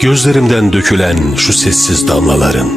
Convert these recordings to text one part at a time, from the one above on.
Gözlerimden dökülen şu sessiz damlaların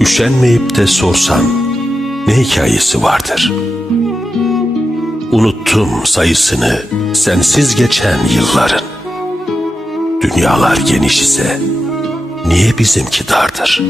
Üşenmeyip de sorsam ne hikayesi vardır? Unuttum sayısını sensiz geçen yılların Dünyalar geniş ise niye bizimki dardır?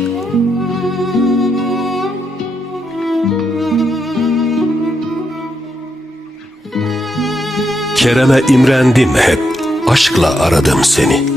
Kerem'e imrendim hep, aşkla aradım seni.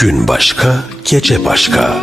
Gün başka, gece başka,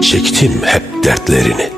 çektim hep dertlerini.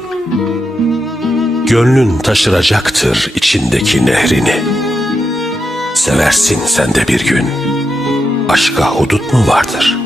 Gönlün taşıracaktır içindeki nehrini. Seversin sen de bir gün, aşka hudut mu vardır?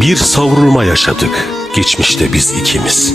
Bir savrulma yaşadık geçmişte biz ikimiz.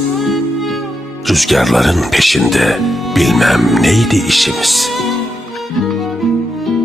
Rüzgarların peşinde bilmem neydi işimiz.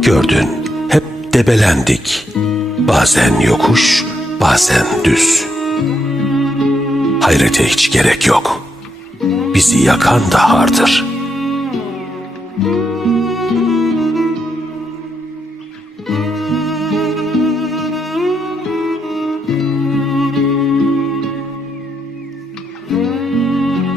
Gördün hep debelendik. Bazen yokuş, bazen düz. Hayrete hiç gerek yok. Bizi yakan da hardır.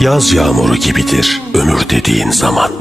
Yaz yağmuru gibidir ömür dediğin zaman.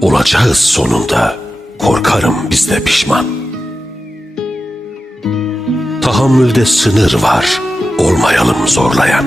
Olacağız sonunda, korkarım biz de pişman. Tahammülde sınır var, olmayalım zorlayan.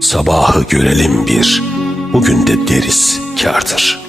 Sabahı görelim bir, bugün de deriz kârdır.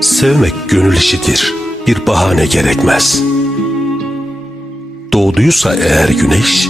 Sevmek gönül işidir, bir bahane gerekmez. Doğduysa eğer güneş,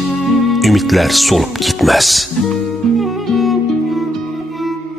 ümitler solup gitmez.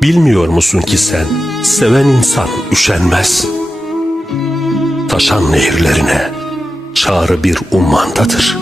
Bilmiyor musun ki sen, seven insan üşenmez. Taşan nehirlerine çağrı bir ummandadır.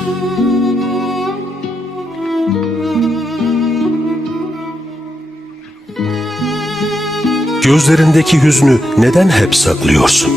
Gözlerindeki hüznü neden hep saklıyorsun?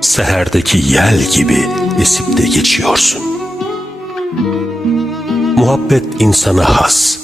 Seherdeki yel gibi esip de geçiyorsun. Muhabbet insana has,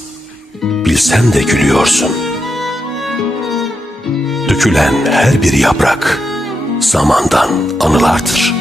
bilsen de gülüyorsun. Dökülen her bir yaprak zamandan anılardır.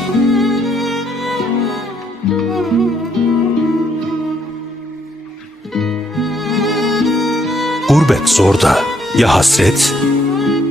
Gurbet zor da ya hasret,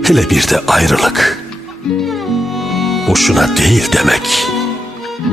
hele bir de ayrılık. Boşuna değil demek,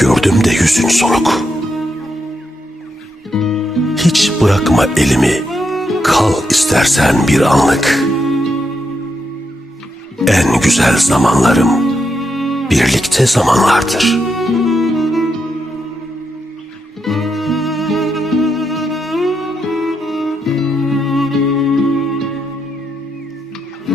gördüm de yüzün soluk. Hiç bırakma elimi, kal istersen bir anlık. En güzel zamanlarım birlikte zamanlardır.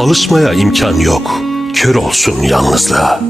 Alışmaya imkan yok, kör olsun yalnızlığa.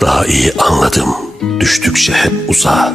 Daha iyi anladım, düştükçe hep uzağa.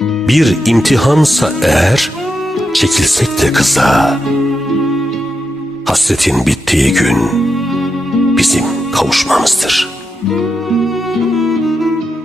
Bir imtihansa eğer, çekilsek de kıza. Hasretin bittiği gün, bizim kavuşmamızdır.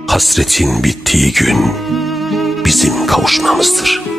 Hasretin bittiği gün, bizim kavuşmamızdır.''